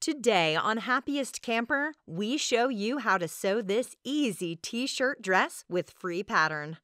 Today on Happiest Camper, we show you how to sew this easy t shirt dress with free pattern.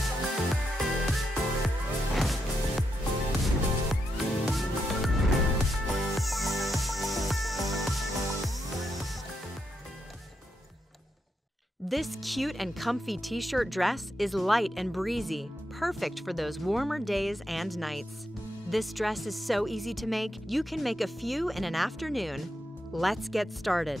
This cute and comfy t shirt dress is light and breezy, perfect for those warmer days and nights. This dress is so easy to make, you can make a few in an afternoon. Let's get started.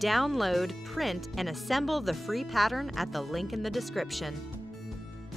Download, print, and assemble the free pattern at the link in the description.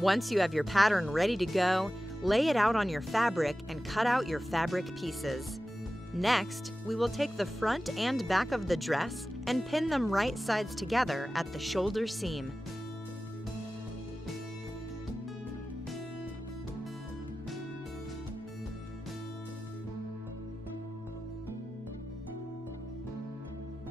Once you have your pattern ready to go, lay it out on your fabric and cut out your fabric pieces. Next, we will take the front and back of the dress and pin them right sides together at the shoulder seam.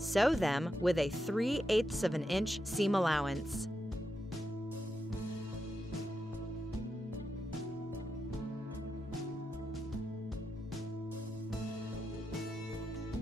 Sew them with a 3 eighths of an inch seam allowance.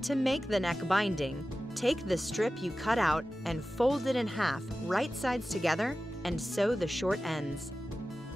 To make the neck binding, take the strip you cut out and fold it in half right sides together and sew the short ends.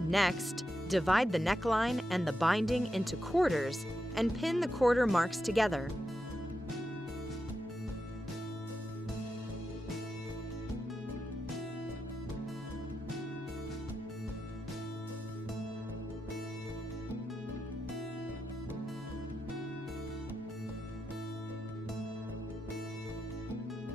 Next, divide the neckline and the binding into quarters and pin the quarter marks together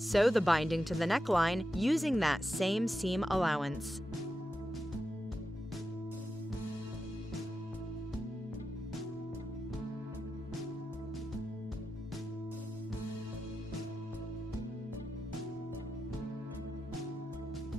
Sew the binding to the neckline using that same seam allowance.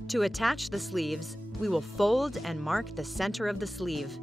To attach the sleeves, we will fold and mark the center of the sleeve.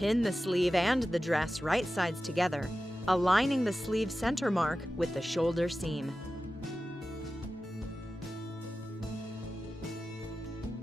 Pin the sleeve and the dress right sides together, aligning the sleeve center mark with the shoulder seam.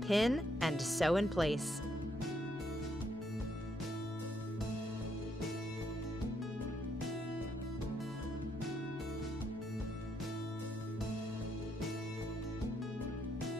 Pin and sew in place.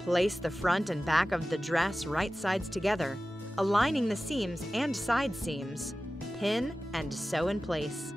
Place the front and back of the dress right sides together, aligning the seams and side seams. Pin and sew in place.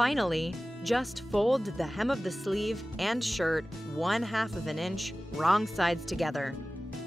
Finally, just fold the hem of the sleeve and shirt one half of an inch wrong sides together.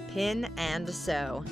Pin and sew.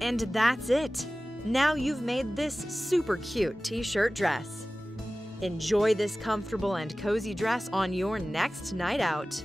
And that's it! Now you've made this super cute t-shirt dress. Enjoy this comfortable and cozy dress on your next night out.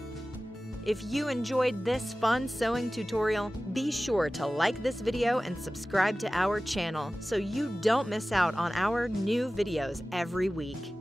If you enjoyed this fun sewing tutorial, be sure to like this video and subscribe to our channel so you don't miss out on our new videos every week.